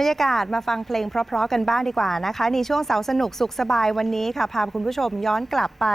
บรรยากาศมาฟังเพลงเพราะๆกันบ้างดีกว่านะคะ ในช่วงเสาร์สนุกสุขสบายวันนี้ค่ะ พาคุณผู้ชมย้อนกลับไป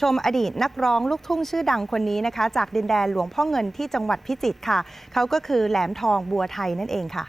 ชมอดีตนักร้องลูกทุ่งชื่อดังคนนี้นะคะ จากดินแดนหลวงพ่อเงินที่จังหวัดพิจิตรค่ะ เขาก็คือแหลมทองบัวไทยนั่นเองค่ะ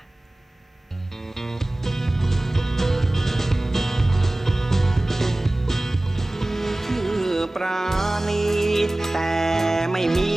ชื่อปราณีแต่ไม่มี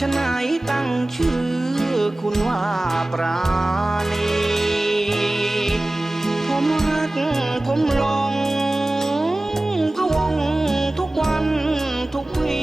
ฉะไหนตั้งชื่อคุณว่าปราณีผมรักผมลงพะวงทุกวันทุกวี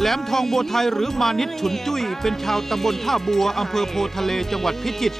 แหลมทองบัวไทยหรือมานิดฉุนจุ้ย เป็นชาวตำบลท่าบัวอำเภอโพทะเลจังหวัดพิจิตร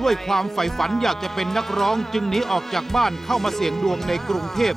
ด้วยความใฝ่ฝันอยากจะเป็นนักร้องจึงหนีออกจากบ้านเข้ามาเสี่ยงดวงในกรุงเทพ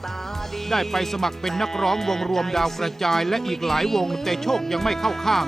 ได้ไปสมัครเป็นนักร้องวงรวมดาวกระจายและอีกหลายวง แต่โชคยังไม่เข้าข้าง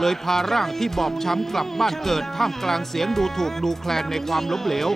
เลยพาร่างที่บอบช้ำกลับบ้านเกิดท่ามกลางเสียงดูถูกดูแคลนในความล้มเหลว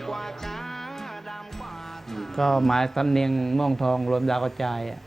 ก็หมายสำเนียงม่วงทองรวมดาวกระจายอะ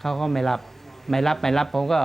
เขาก็ไม่รับ ไม่รับไม่รับผมก็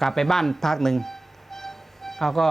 กลับไปบ้านพักหนึ่งเขาก็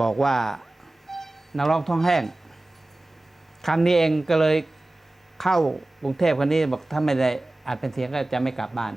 บอกว่านักร้องท้องแห้งคำนี้เองก็เลย เข้ากรุงเทพคนนี้บอกถ้าไม่ได้อาจเป็นเสียงก็จะไม่กลับบ้าน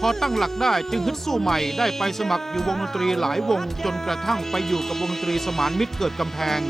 พอตั้งหลักได้จึงฮึดสู้ใหม่ได้ไปสมัครอยู่วงดนตรีหลายวงจนกระทั่งไปอยู่กับวงดนตรีสมานมิตรเกิดกำแพง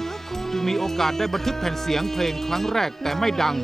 จึงมีโอกาสได้บันทึกแผ่นเสียงเพลงครั้งแรกแต่ไม่ดัง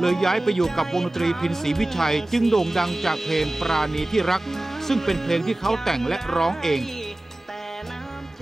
เลยย้ายไปอยู่กับวงดนตรีพินศรีวิชัย จึงโด่งดังจากเพลงปราณีที่รัก ซึ่งเป็นเพลงที่เขาแต่งและร้องเอง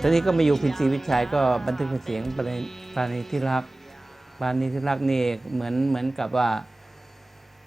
ตอนนี้ก็มาอยู่พินศรีวิชัยก็บันทึกเป็นเสียงปราณีปราณีที่รัก ปราณีที่รักนี่เหมือนเหมือนกับว่า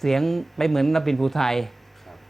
เสียงไปเหมือนรับปินภูไทย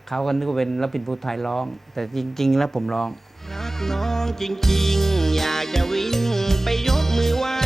เขาก็นึกว่าเป็นรับปินภูไทยร้อง แต่จริง ๆ แล้วผมร้องรักน้องจริง ๆ อยากจะวิ่งไปยกมือไหว้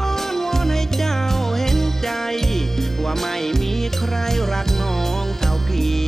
อ้อนวอนให้เจ้าเห็นใจ ว่าไม่มีใครรักน้องเท่าพี่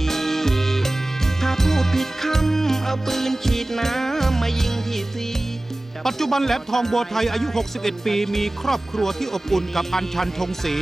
ถ้าพูดผิดคำเอาปืนฉีดน้ำ บันแหลมทองบัวไทยอายุ 61 ปี มีครอบครัวที่อบอุ่นกับอัญชันธงศรี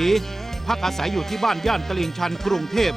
พักอาศัยอยู่ที่บ้านย่านตลิ่งชันกรุงเทพ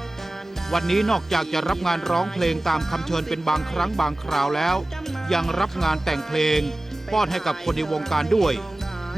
วันนี้นอกจากจะรับงานร้องเพลงตามคำเชิญเป็นบางครั้งบางคราวแล้ว ยังรับงานแต่งเพลง ป้อนให้กับคนในวงการด้วย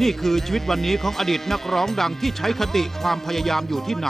นี่คือชีวิตวันนี้ของอดีตนักร้องดังที่ใช้คติความพยายามอยู่ที่ไหน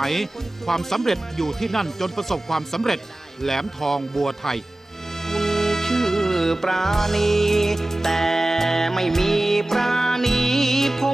ความสำเร็จอยู่ที่นั่นจนประสบความสำเร็จ แหลมทองบัวไทย คุณชื่อปราณีแต่ไม่มีปราณี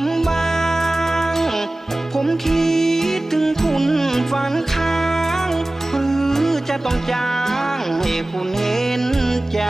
ผมบ้าง ผมคิดถึงคุณฝันค้าง หรือจะต้องจ้างให้คุณเห็นใจ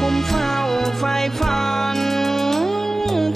ผมเฝ้าไฟฝัน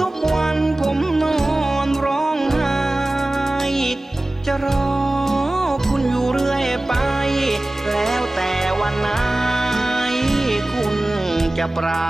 ทุกวันผมนอนร้องไห้ จะรอคุณอยู่เรื่อยไป แล้วแต่วันไหนคุณจะปรา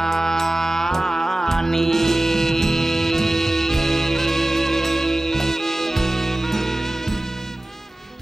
ณี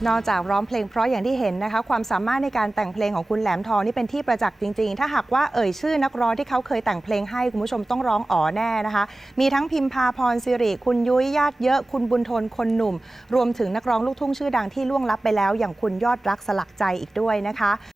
นอกจากร้องเพลงเพราะอย่างที่เห็นนะคะ ความสามารถในการแต่งเพลงของคุณแหลมทองนี่เป็นที่ประจักษ์จริง ๆ ถ้าหากว่าเอ่ยชื่อนักร้องที่เขาเคยแต่งเพลงให้คุณผู้ชมต้องร้องอ๋อแน่นะคะ มีทั้งพิมพาพรสิริ คุณยุ้ยญาติเยอะ คุณบุญทนคนหนุ่ม รวมถึงนักร้องลูกทุ่งชื่อดังที่ล่วงลับไปแล้ว อย่างคุณยอดรักสลักใจอีกด้วยนะคะ